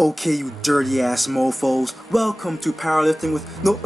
Okay, you dirty ass mofos, welcome to powerlifting with no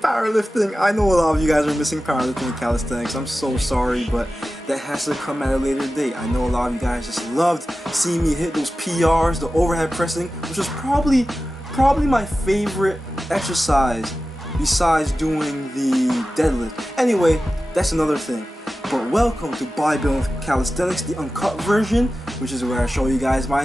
powerlifting. I know a lot of you guys are missing powerlifting and calisthenics. I'm so sorry, but that has to come at a later date. I know a lot of you guys just loved seeing me hit those PRs, the overhead pressing, which was probably probably my favorite exercise besides doing the deadlift. Anyway, that's another thing. But welcome to Bodybuilding Calisthenics, the uncut version, which is where I show you guys my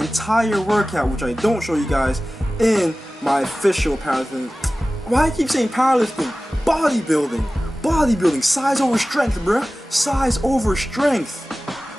entire workout, which I don't show you guys in my official powerlifting. Why I keep saying powerlifting? Bodybuilding. Bodybuilding. Size over strength, bruh. Size over strength.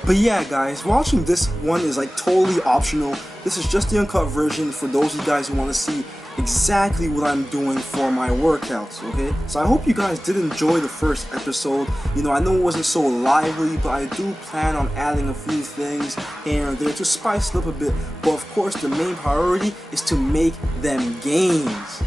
But yeah, guys, watching this one is like totally optional. This is just the uncut version for those of you guys who want to see exactly what I'm doing for my workouts, okay? So I hope you guys did enjoy the first episode. You know, I know it wasn't so lively, but I do plan on adding a few things here and there to spice it up a bit. But of course, the main priority is to make them gains.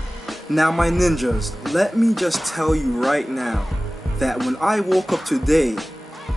Now, my ninjas, let me just tell you right now that when I woke up today,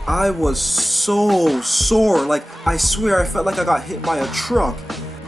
I was so sore. Like, I swear I felt like I got hit by a truck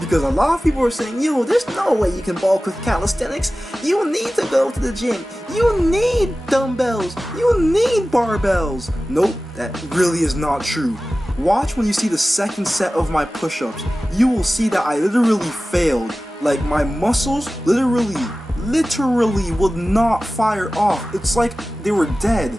because a lot of people are saying, yo, there's no way you can bulk with calisthenics. You need to go to the gym. You need dumbbells. You need barbells. Nope, that really is not true. Watch when you see the second set of my push-ups. You will see that I literally failed. Like my muscles literally, literally would not fire off. It's like they were dead.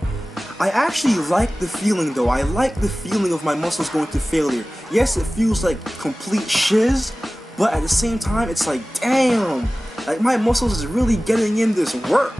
I actually like the feeling though. I like the feeling of my muscles going to failure. Yes, it feels like complete shiz, but at the same time, it's like, damn, like my muscles is really getting in this work.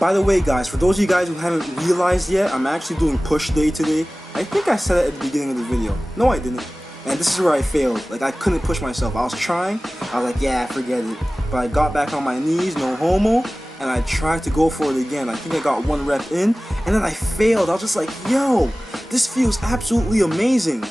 By the way, guys, for those of you guys who haven't realized yet, I'm actually doing push day today. I think I said it at the beginning of the video. No, I didn't. And this is where I failed. Like, I couldn't push myself. I was trying. I was like, yeah, forget it. But I got back on my knees, no homo and I tried to go for it again. I think I got one rep in, and then I failed. I was just like, yo, this feels absolutely amazing.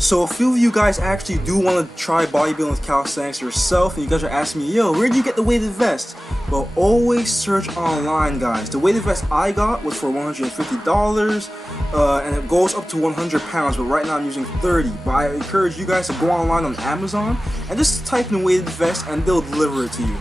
So a few of you guys actually do want to try bodybuilding with calisthenics yourself, and you guys are asking me, yo, where do you get the weighted vest? Well, always search online, guys. The weighted vest I got was for $150, uh, and it goes up to 100 pounds, but right now I'm using 30. But I encourage you guys to go online on Amazon and just type in weighted vest, and they'll deliver it to you.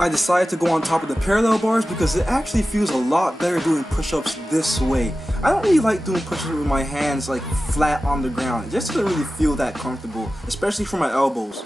I decided to go on top of the parallel bars because it actually feels a lot better doing push-ups this way. I don't really like doing push-ups with my hands like flat on the ground. It just doesn't really feel that comfortable, especially for my elbows.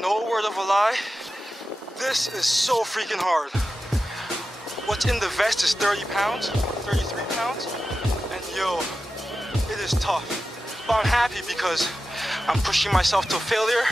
No word of a lie, this is so freaking hard. What's in the vest is 30 pounds, 33 pounds, and yo, it is tough. But I'm happy because I'm pushing myself to failure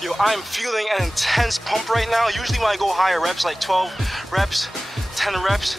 Yo, I'm feeling an intense pump right now. Usually when I go higher reps, like 12 reps, 10 reps,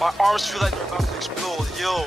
my arms feel like they're about to explode. Yo,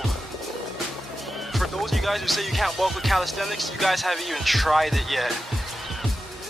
for those of you guys who say you can't walk with calisthenics, you guys haven't even tried it yet.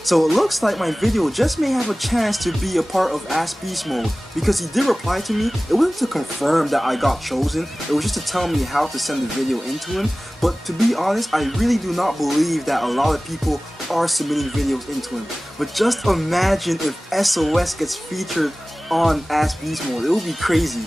So it looks like my video just may have a chance to be a part of Ask Beast Mode because he did reply to me. It wasn't to confirm that I got chosen, it was just to tell me how to send the video into him. But to be honest, I really do not believe that a lot of people are submitting videos into him. But just imagine if SOS gets featured on Ask Beast Mode. It would be crazy.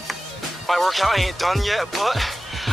My workout ain't done yet, but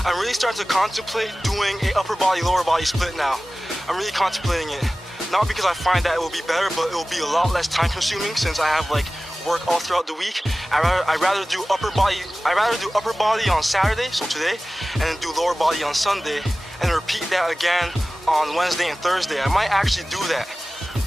I'm really starting to contemplate doing a upper body, lower body split now. I'm really contemplating it. Not because I find that it will be better, but it will be a lot less time consuming since I have like work all throughout the week. I rather I rather do upper body I rather do upper body on Saturday, so today, and then do lower body on Sunday, and repeat that again on Wednesday and Thursday. I might actually do that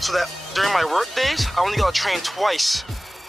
so that during my work days, I only gotta train twice.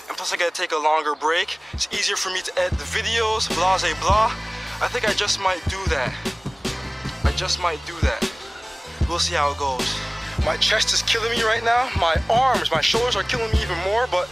And plus I gotta take a longer break. It's easier for me to edit the videos, blah, blah, blah. I think I just might do that. I just might do that. We'll see how it goes. My chest is killing me right now. My arms, my shoulders are killing me even more, but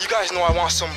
you guys know I want some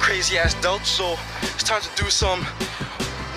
crazy ass delts, so it's time to do some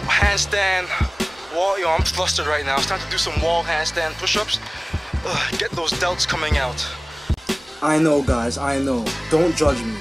handstand wall. Yo, I'm flustered right now. It's time to do some wall handstand push-ups. Get those delts coming out. I know, guys, I know. Don't judge me.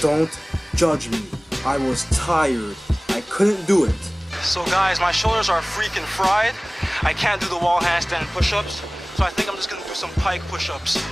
Don't judge me. I was tired. I couldn't do it. So guys, my shoulders are freaking fried. I can't do the wall handstand push-ups. So I think I'm just gonna do some pike push-ups.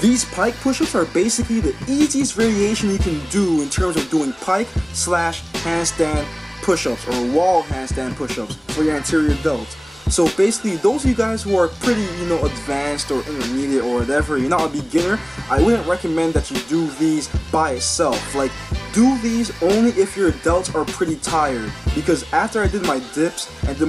These pike push-ups are basically the easiest variation you can do in terms of doing pike slash handstand push-ups or wall handstand push-ups for your anterior delts. So basically, those of you guys who are pretty, you know, advanced or intermediate or whatever, you're not a beginner, I wouldn't recommend that you do these by itself. Like, do these only if your delts are pretty tired. Because after I did my dips and did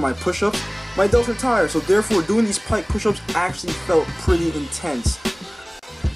my push-ups, my delts are tired. So therefore, doing these pike push-ups actually felt pretty intense.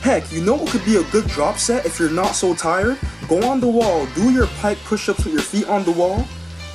Heck, you know what could be a good drop set if you're not so tired? Go on the wall, do your pike push-ups with your feet on the wall,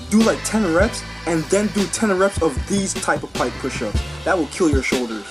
do like 10 reps, and then do 10 reps of these type of pike push-ups. That will kill your shoulders.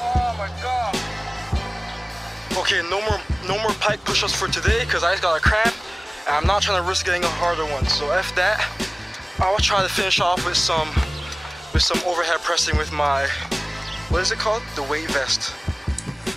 Oh. Okay, no more no more pike push-ups for today because I just got a cramp and I'm not trying to risk getting a harder one. So F that. I will try to finish off with some with some overhead pressing with my what is it called? The weight vest.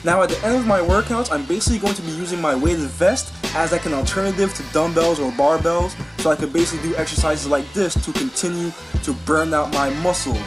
Now at the end of my workouts, I'm basically going to be using my weighted vest as like an alternative to dumbbells or barbells, so I can basically do exercises like this to continue to burn out my muscles.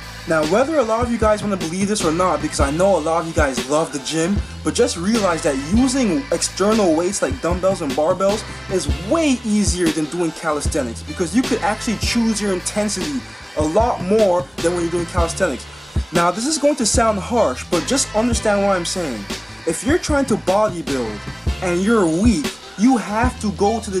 Now whether a lot of you guys want to believe this or not, because I know a lot of you guys love the gym, but just realize that using external weights like dumbbells and barbells is way easier than doing calisthenics because you could actually choose your intensity a lot more than when you're doing calisthenics. Now this is going to sound harsh, but just understand what I'm saying. If you're trying to bodybuild and you're weak, you have to go to the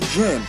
gym.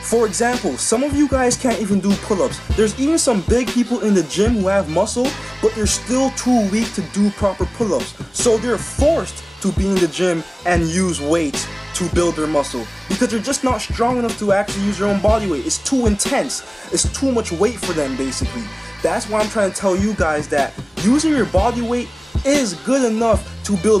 For example, some of you guys can't even do pull-ups. There's even some big people in the gym who have muscle, but they're still too weak to do proper pull-ups. So they're forced to be in the gym and use weights to build their muscle because they're just not strong enough to actually use their own body weight. It's too intense. It's too much weight for them basically. That's why I'm trying to tell you guys that using your body weight is good enough to build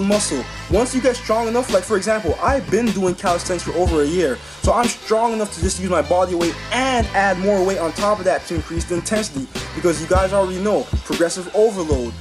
muscle. Once you get strong enough, like for example, I've been doing calisthenics for over a year, so I'm strong enough to just use my body weight and add more weight on top of that to increase the intensity because you guys already know progressive overload.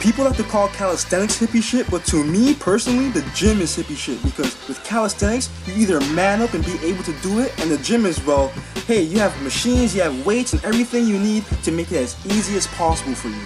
People like to call calisthenics hippie shit, but to me personally, the gym is hippie shit because with calisthenics, you either man up and be able to do it, and the gym is well, hey, you have machines, you have weights, and everything you need to make it as easy as possible for you.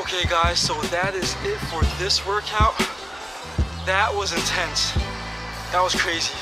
Okay guys, so that is it for this workout. That was intense. That was crazy.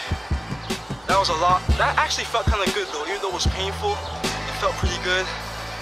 That was a lot. That actually felt kind of good though, even though it was painful. It felt pretty good.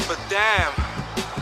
But damn,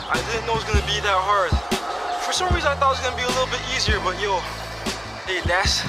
I didn't know it was gonna be that hard. For some reason I thought it was gonna be a little bit easier, but yo, hey, that's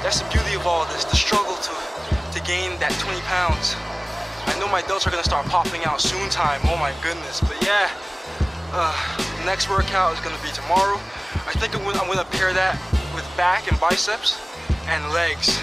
that's the beauty of all this, the struggle to to gain that 20 pounds. I know my delts are gonna start popping out soon time, oh my goodness. But yeah, uh, next workout is gonna be tomorrow. I think I'm gonna, I'm gonna pair that with back and biceps and legs.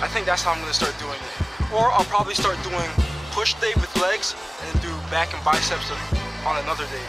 I think that's how I'm gonna start doing it. Or I'll probably start doing push day with legs and then do back and biceps on another day.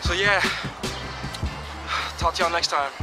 So yeah, talk to y'all next time.